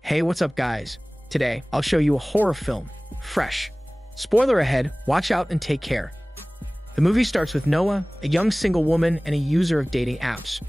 Hey, what's up, guys? Today, I'll show you a horror film, Fresh. Spoiler ahead, watch out and take care. The movie starts with Noah, a young single woman and a user of dating apps.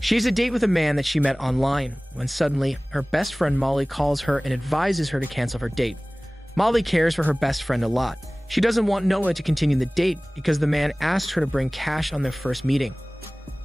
She has a date with a man that she met online when suddenly her best friend Molly calls her and advises her to cancel her date. Molly cares for her best friend a lot. She doesn't want Noah to continue the date because the man asked her to bring cash on their first meeting.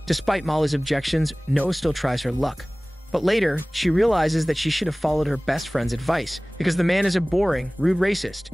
Despite Molly's objections, Noah still tries her luck. But later, she realizes that she should have followed her best friend's advice because the man is a boring, rude racist.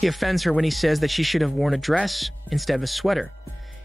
He offends her when he says that she should have worn a dress instead of a sweater.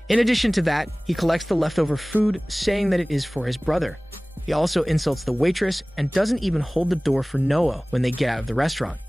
In addition to that, he collects the leftover food, saying that it is for his brother. He also insults the waitress and doesn't even hold the door for Noah when they get out of the restaurant.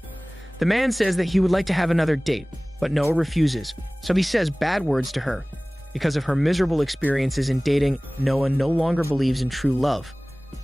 The man says that he would like to have another date, but Noah refuses, so he says bad words to her. Because of her miserable experiences in dating, Noah no longer believes in true love.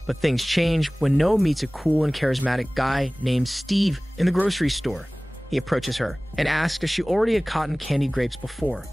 But things change when Noah meets a cool and charismatic guy named Steve in the grocery store. He approaches her and asks if she already had cotton candy grapes before.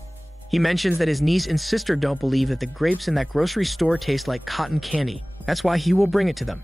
He mentions that his niece and sister don't believe that the grapes in that grocery store taste like cotton candy. That's why he will bring it to them.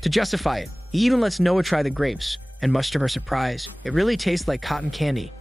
To justify it, he even lets Noah try the grapes, and much to her surprise, it really tastes like cotton candy.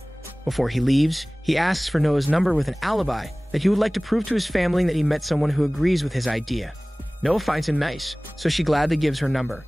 Before he leaves, he asks for Noah's number with an alibi that he would like to prove to his family that he met someone who agrees with his idea. Noah finds him nice, so she gladly gives her number.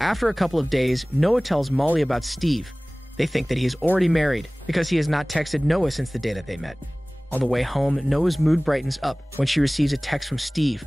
After a couple of days, Noah tells Molly about Steve. They think that he is already married because he has not texted Noah since the day that they met. On the way home, Noah's mood brightens up when she receives a text from Steve.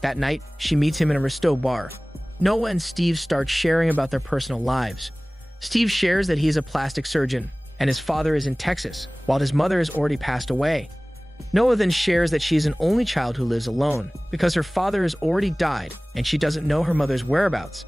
That night, she meets him in a resto bar. Noah and Steve start sharing about their personal lives. Steve shares that he is a plastic surgeon and his father is in Texas, while his mother has already passed away. Noah then shares that she is an only child who lives alone because her father has already died and she doesn't know her mother's whereabouts.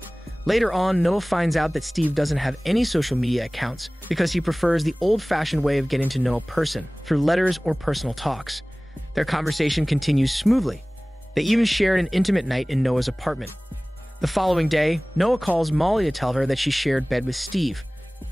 Later on, Noah finds out that Steve doesn't have any social media accounts because he prefers the old fashioned way of getting to know a person through letters or personal talks. Their conversation continues smoothly. They even shared an intimate night in Noah's apartment. The following day, Noah calls Molly to tell her that she shared bed with Steve.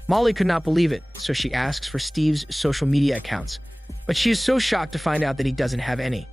Molly could not believe it, so she asks for Steve's social media accounts but she is so shocked to find out that he doesn't have any.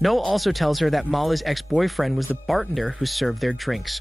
Noah also tells her that Molly's ex boyfriend was the bartender who served their drinks.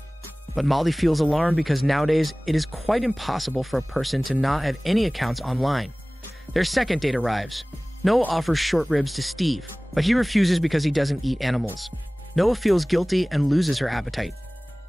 But Molly feels alarmed because nowadays it is quite impossible for a person to not have any accounts online. Their second date arrives. Noah offers short ribs to Steve, but he refuses because he doesn't eat animals. Noah feels guilty and loses her appetite.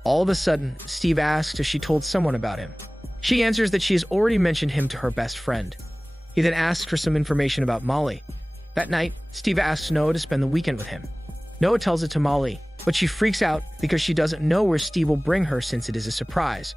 All of a sudden, Steve asks if she told someone about him. She answers that she has already mentioned him to her best friend. He then asks for some information about Molly. That night, Steve asks Noah to spend the weekend with him. Noah tells it to Molly, but she freaks out because she doesn't know where Steve will bring her since it is a surprise.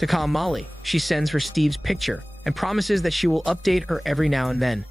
To calm Molly, she sends her Steve's picture and promises that she will update her every now and then.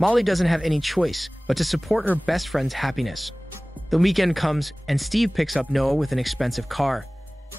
Molly doesn't have any choice but to support her best friend's happiness. The weekend comes, and Steve picks up Noah with an expensive car.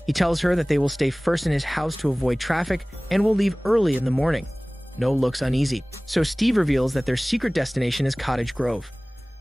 He tells her that they will stay first in his house to avoid traffic and will leave early in the morning. Noah looks uneasy, so Steve reveals that their secret destination is Cottage Grove.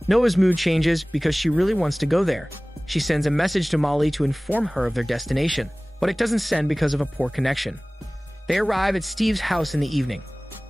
Noah's mood changes because she really wants to go there. She sends a message to Molly to inform her of their destination, but it doesn't send because of a poor connection. They arrive at Steve's house in the evening.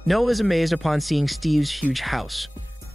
Noah is amazed upon seeing Steve's huge house.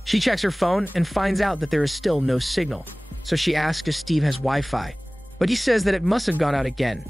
She checks her phone and finds out that there is still no signal, so she asks if Steve has Wi Fi, but he says that it must have gone out again.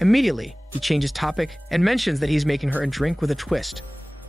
Immediately, he changes topic and mentions that he's making her a drink with a twist.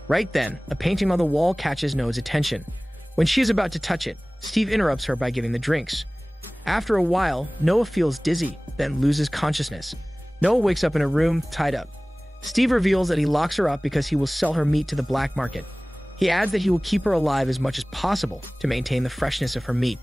Right then, a painting on the wall catches Noah's attention. When she is about to touch it, Steve interrupts her by giving the drinks. After a while, Noah feels dizzy, then loses consciousness. Noah wakes up in a room, tied up. Steve reveals that he locks her up because he will sell her meat to the black market. He adds that he will keep her alive as much as possible to maintain the freshness of her meat.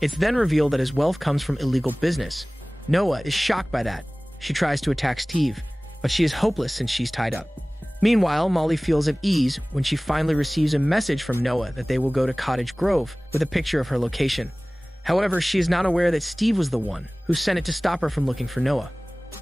It's then revealed that his wealth comes from illegal business. Noah is shocked by that. She tries to attack Steve, but she is hopeless since she's tied up. Meanwhile, Molly feels at ease when she finally receives a message from Noah that they will go to Cottage Grove with a picture of her location. However, she is not aware that Steve was the one who sent it to stop her from looking for Noah.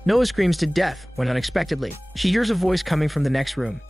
Noah screams to death when unexpectedly, she hears a voice coming from the next room.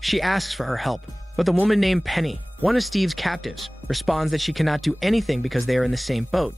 She asks for her help, but the woman named Penny, one of Steve's captives, responds that she cannot do anything because they are in the same boat.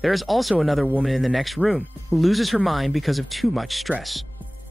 There is also another woman in the next room who loses her mind because of too much stress.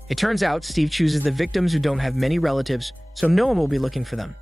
It turns out Steve chooses the victims who don't have many relatives, so no one will be looking for them.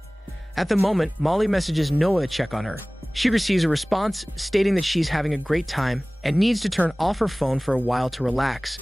At the moment, Molly messages Noah to check on her. She receives a response stating that she's having a great time and needs to turn off her phone for a while to relax.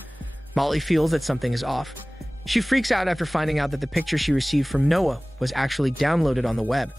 Molly feels that something is off. She freaks out after finding out that the picture she received from Noah was actually downloaded on the web.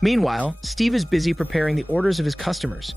Meanwhile, Steve is busy preparing the orders of his customers.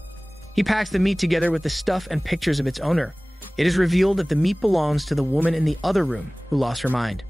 He packs the meat together with the stuff and pictures of its owner. It is revealed that the meat belongs to the woman in the other room who lost her mind.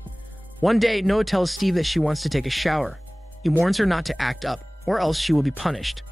One day, Noah tells Steve that she wants to take a shower. He warns her not to act up, or else she will be punished.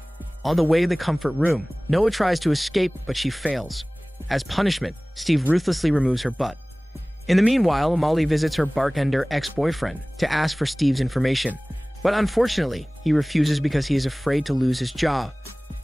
On the way to the comfort room, Noah tries to escape, but she fails. As punishment, Steve ruthlessly removes her butt. In the meanwhile, Molly visits her bartender ex boyfriend to ask for Steve's information, but unfortunately, he refuses because he is afraid to lose his job.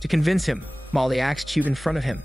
To convince him, Molly asks cute in front of him.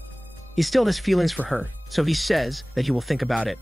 He still has feelings for her, so he says that he will think about it.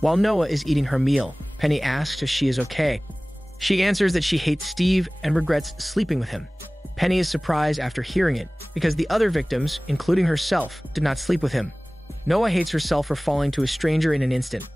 While Noah is eating her meal, Penny asks if she is okay. She answers that she hates Steve and regrets sleeping with him. Penny is surprised after hearing it because the other victims, including herself, did not sleep with him. Noah hates herself for falling to a stranger in an instant.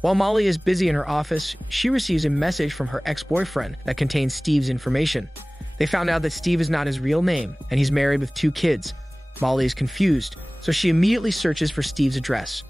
While Molly is busy in her office, she receives a message from her ex boyfriend that contains Steve's information. They found out that Steve is not his real name and he's married with two kids. Molly is confused, so she immediately searches for Steve's address.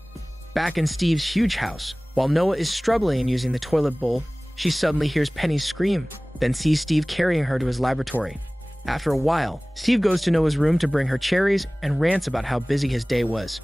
Back in Steve's huge house, while Noah is struggling in using the toilet bowl, she suddenly hears Penny scream, then sees Steve carrying her to his laboratory. After a while, Steve goes to Noah's room to bring her cherries and rants about how busy his day was.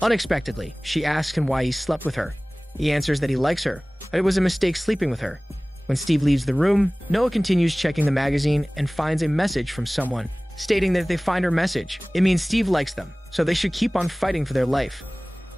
Unexpectedly, she asks him why he slept with her. He answers that he likes her, but it was a mistake sleeping with her. When Steve leaves the room, Noah continues checking the magazine and finds a message from someone, stating that if they find her message, it means Steve likes them, so they should keep on fighting for their life.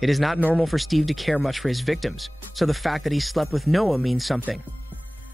It is not normal for Steve to care much for his victims, so the fact that he slept with Noah means something.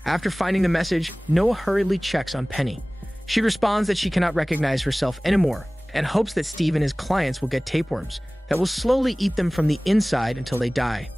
After finding the message, Noah hurriedly checks on Penny. She responds that she cannot recognize herself anymore and hopes that Steve and his clients will get tapeworms that will slowly eat them from the inside until they die.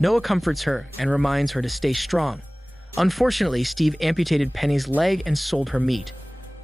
Noah comforts her and reminds her to stay strong. Unfortunately, Steve amputated Penny's leg and sold her meat.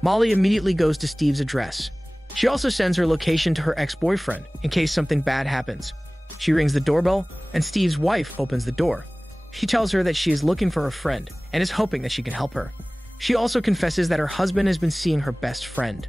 Molly immediately goes to Steve's address. She also sends her location to her ex-boyfriend in case something bad happens. She rings the doorbell, and Steve's wife opens the door. She tells her that she is looking for a friend and is hoping that she can help her. She also confesses that her husband has been seeing her best friend.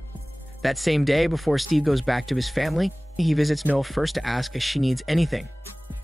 That same day, before Steve goes back to his family, he visits Noah first to ask if she needs anything.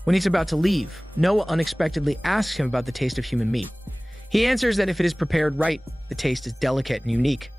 When he's about to leave, Noah unexpectedly asks him about the taste of human meat. He answers that if it is prepared right, the taste is delicate and unique.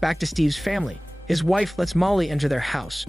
Back to Steve's family, his wife lets Molly enter their house.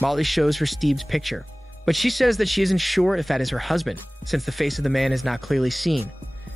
Molly shows her Steve's picture, but she says that she isn't sure if that is her husband, since the face of the man is not clearly seen.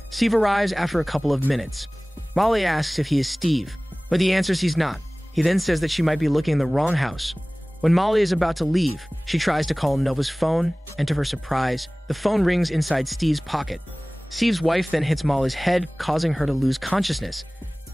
Steve arrives after a couple of minutes. Molly asks if he is Steve, but he answers he's not. He then says that she might be looking in the wrong house. When Molly is about to leave, she tries to call Noah's phone, and to her surprise, the phone rings inside Steve's pocket. Steve's wife then hits Molly's head, causing her to lose consciousness.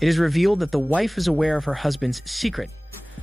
It is revealed that the wife is aware of her husband's secret.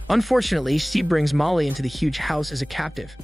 Unfortunately, Steve brings Molly into the huge house as a captive.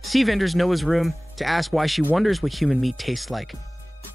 Steve enters Noah's room to ask why she wonders what human meat tastes like.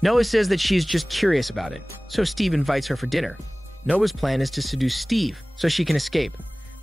Noah says that she is just curious about it, so Steve invites her for dinner. Noah's plan is to seduce Steve so she can escape.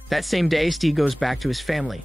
That same day, Steve goes back to his family.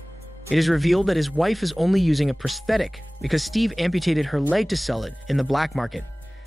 It is revealed that his wife is only using a prosthetic because Steve amputated her leg to sell it in the black market.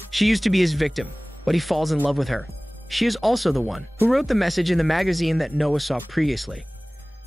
She used to be his victim, but he falls in love with her. She is also the one who wrote the message in the magazine that Noah saw previously.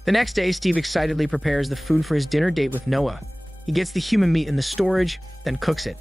The next day, Steve excitedly prepares the food for his dinner date with Noah. He gets the human meat in the storage, then cooks it.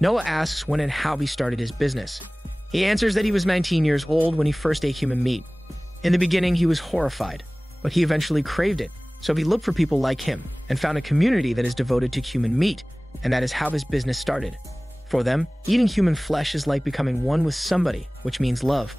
Noah asks when and how he started his business. He answers that he was 19 years old when he first ate human meat. In the beginning, he was horrified, but he eventually craved it, so he looked for people like him and found a community that is devoted to human meat, and that is how his business started. For them, eating human flesh is like becoming one with somebody, which means love.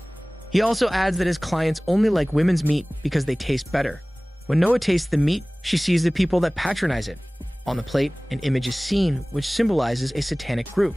He also adds that his clients only like women's meat because they taste better. When Noah tastes the meat, she sees the people that patronize it. On the plate, an image is seen which symbolizes a satanic group.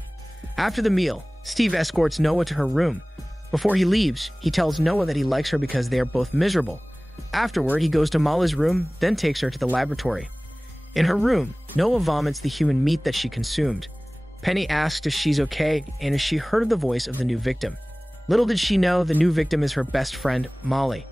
After the meal, Steve escorts Noah to her room. Before he leaves, he tells Noah that he likes her because they are both miserable. Afterward, he goes to Molly's room, then takes her to the laboratory. In her room, Noah vomits the human meat that she consumed. Penny asks if she's okay and if she heard of the voice of the new victim. Little did she know the new victim is her best friend, Molly.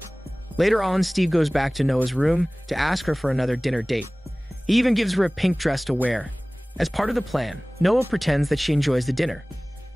Later on, Steve goes back to Noah's room to ask her for another dinner date. He even gives her a pink dress to wear. As part of the plan, Noah pretends that she enjoys the dinner.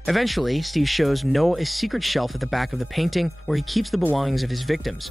Eventually, Steve shows Noah a secret shelf at the back of the painting where he keeps the belongings of his victims.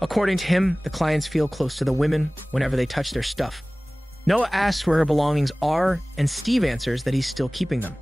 According to him, the clients feel close to the women whenever they touch their stuff. Noah asks where her belongings are, and Steve answers that he's still keeping them.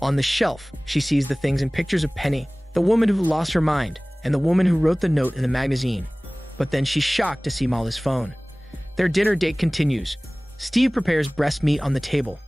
On the shelf, she sees the things and pictures of Penny, the woman who lost her mind, and the woman who wrote the note in the magazine. But then she's shocked to see Molly's phone. Their dinner date continues. Steve prepares breast meat on the table.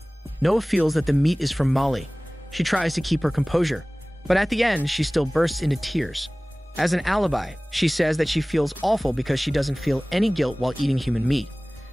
Noah feels that the meat is from Molly. She tries to keep her composure, but at the end, she still bursts into tears. As an alibi, she says that she feels awful because she doesn't feel any guilt while eating human meat.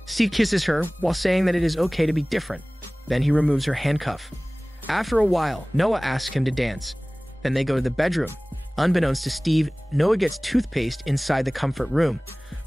Steve kisses her while saying that it is okay to be different. Then he removes her handcuff. After a while, Noah asks him to dance. Then they go to the bedroom. Unbeknownst to Steve, Noah gets toothpaste inside the comfort room.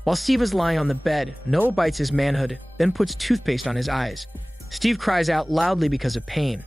While Steve is lying on the bed, Noah bites his manhood, then puts toothpaste on his eyes. Steve cries out loudly because of pain.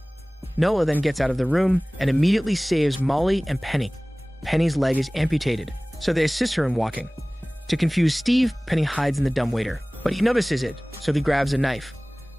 Noah then gets out of the room and immediately saves Molly and Penny. Penny's leg is amputated, so they assist her in walking. To confuse Steve, Penny hides in the dumbwaiter, but he notices it, so he grabs a knife.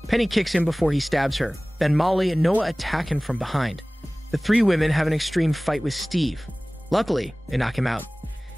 Penny kicks him before he stabs her. Then Molly and Noah attack him from behind. The three women have an extreme fight with Steve. Luckily, they knock him out.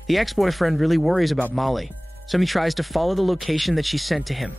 The ex-boyfriend really worries about Molly, so he tries to follow the location that she sent to him.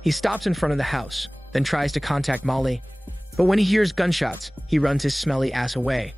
He stops in front of the house, then tries to contact Molly, but when he hears gunshots, he runs his smelly ass away.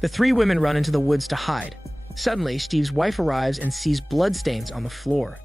The three women run into the woods to hide. Suddenly, Steve's wife arrives and sees bloodstains on the floor.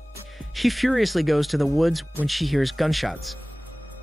She furiously goes to the woods when she hears gunshots.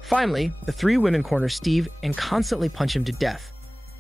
Finally, the three women corner Steve and constantly punch him to death.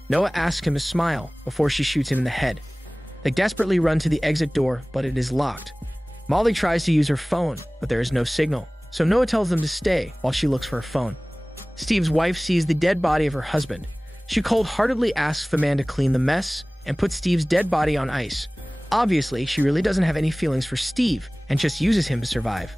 Noah asks him to smile before she shoots him in the head. They desperately run to the exit door, but it is locked. Molly tries to use her phone, but there is no signal, so Noah tells them to stay while she looks for her phone. Steve's wife sees the dead body of her husband. She cold heartedly asks the man to clean the mess and put Steve's dead body on ice. Obviously, she really doesn't have any feelings for Steve and just uses him to survive.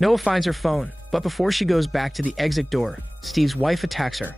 Noah finds her phone, but before she goes back to the exit door, Steve's wife attacks her.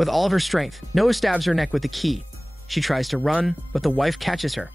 With all of her strength, Noah stabs her neck with the key. She tries to run, but the wife catches her.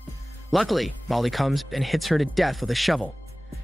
Luckily, Molly comes and hits her to death with a shovel.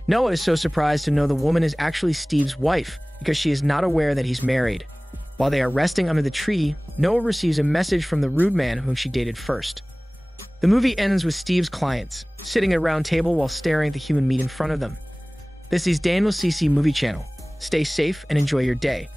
Noah is so surprised to know the woman is actually Steve's wife because she is not aware that he's married. While they are resting under the tree, Noah receives a message from the rude man whom she dated first. The movie ends with Steve's clients sitting at a round table while staring at the human meat in front of them. This is Daniel CC Movie Channel. Stay safe and enjoy your day.